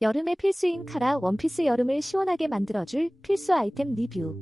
여름의 필수인 카라 원피스 여름을 시원하게 만들어줄 필수 아이템 리뷰.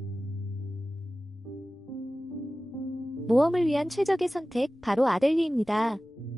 모험을 위한 최적의 선택, 바로 아델리입니다.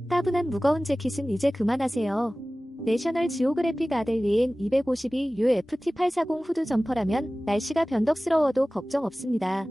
따분한 무거운 재킷은 이제 그만하세요. 내셔널 지오그래픽 아델리엔 252 UFT840 후드 점퍼라면 날씨가 변덕스러워도 걱정 없습니다.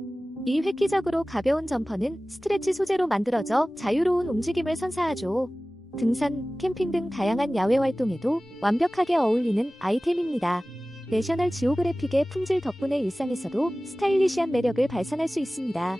이 획기적으로 가벼운 점퍼는 스트레치 소재로 만들어져 자유로운 움직임을 선사하죠. 등산, 캠핑 등 다양한 야외 활동에도 완벽하게 어울리는 아이템입니다. 내셔널 지오그래픽의 품질 덕분에 일상에서도 스타일리시한 매력을 발산할 수 있습니다.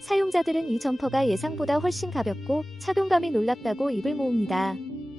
사용자들은 이 점퍼가 예상보다 훨씬 가볍고 착용감이 놀랍다고 입을 모읍니다.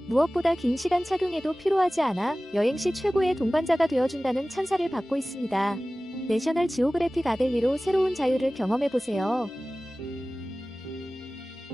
무엇보다 긴 시간 착용에도 피로하지 않아 여행 시 최고의 동반자가 되어준다는 찬사를 받고 있습니다. 내셔널 지오그래픽 아델리로 새로운 자유를 경험해보세요.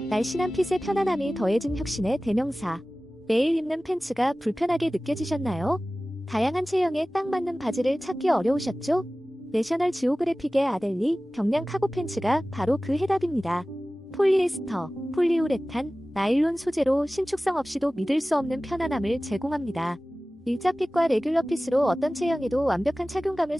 날씬한 핏의 편안함이 더해진 혁신의 대명사. 매일 입는 팬츠가 불편하게 느껴지셨나요? 다양한 체형에 딱 맞는 바지를 찾기 어려우셨죠? 내셔널 지오그래픽의 아델리 경량 카고 팬츠가 바로 그 해답입니다. 폴리에스터, 폴리우레탄, 나일론 소재로 신축성 없이도 믿을 수 없는 편안함을 제공합니다. 일자핏과 레귤러 핏으로 어떤 체형에도 완벽한 착용감을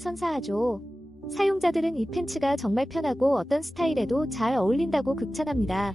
선사하죠. 사용자들은 이 팬츠가 정말 편하고 어떤 스타일에도 잘 어울린다고 극찬합니다.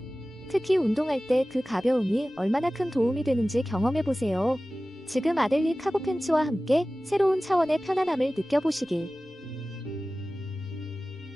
특히 운동할 때 그 가벼움이 얼마나 큰 도움이 되는지 경험해보세요. 지금 아델리 카고 팬츠와 함께 새로운 차원의 편안함을 느껴보시길.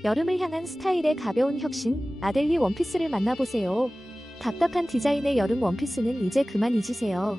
여름을 향한 스타일의 가벼운 혁신, 아델리 원피스를 만나보세요. 답답한 디자인의 여름 원피스는 이제 그만 잊으세요.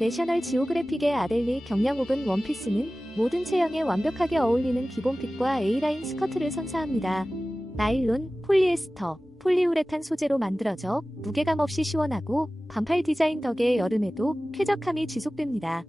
내셔널 지오그래픽의 아델리 경량 오븐 원피스는 모든 체형에 완벽하게 어울리는 기본 핏과 A라인 스커트를 선사합니다. 나일론, 폴리에스터, 폴리우레탄 소재로 만들어져 무게감 없이 시원하고 반팔 디자인 덕에 여름에도 쾌적함이 지속됩니다.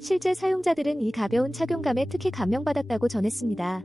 실제 사용자들은 이 가벼운 착용감에 특히 감명받았다고 전했습니다.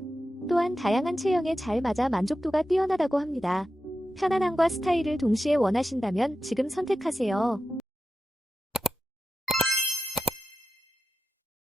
또한 다양한 체형에 잘 맞아 만족도가 뛰어나다고 합니다. 편안함과 스타일을 동시에 원하신다면 지금 선택하세요.